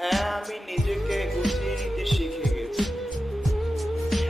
হ্যাঁ আমি নিজেকে গুছিয়ে নিতে শিখে গেছি।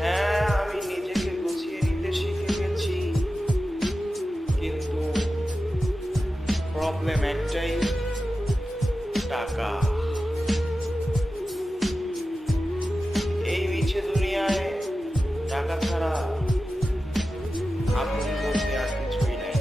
হ্যাঁ আমি নিজেকে গুছিয়ে নিতে শিখে গেছি। কিন্তু প্রবলেম একটাই, টাকা। এই মিছে দুনিয়ায় টাকা ছাড়া আপন বলতে আর কিছুই নাই।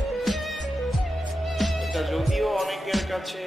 এটা যদিও অনেকের কাছে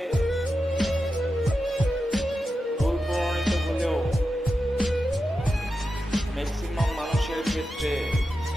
ক্ষেত্রে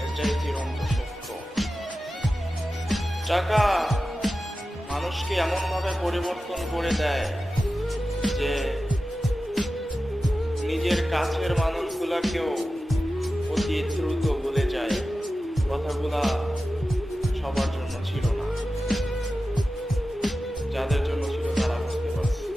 এটাই চিরন্ত সত্য টাকা মানুষকে এমনভাবে পরিবর্তন করে দেয় যে নিজের কাছের মানুষগুলাকেও অতি দ্রুত ভুলে